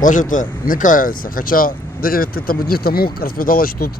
Бачите, не каються. Хоча декілька там днів тому розповідали, що тут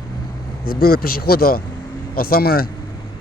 збили пішохода, а саме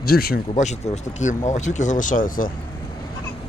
дівчинку. Бачите, ось такі очіки залишаються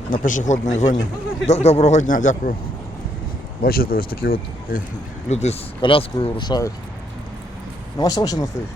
на пішохідній зоні. Доброго дня, дякую. Бачите, ось такі от е, люди з коляскою рушають. Ну, ваша машина стоїть.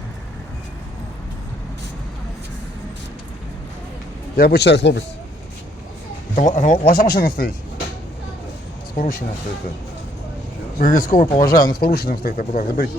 Я обичаю, хлопець. Ваша машина стоїть? З порушенням стоїте. Ви військовий поважаю, але з порушенням стоїте, будь ласка, заберіть.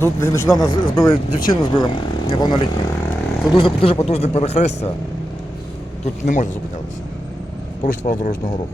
Тут нещодавно збили дівчину, збили неповнолітню. Це дуже, дуже потужне перехрестя. Тут не можна зупинятися. Порушити право дорожнього руху.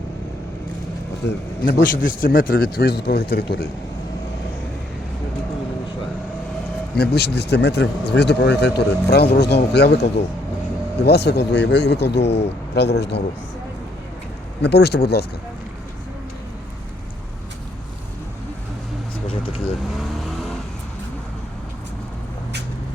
Це Не ближче 10 метрів від виїзду з правових територій. Не ближче 10 метрів з виїзду правої території. Право дорожнього руху я викладу. І вас викладу, і ви- викладу право дорожнього руху. Не поруште, будь ласка. Схоже, такі як.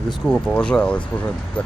Військово поважаю, але схоже як,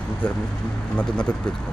на підпитку.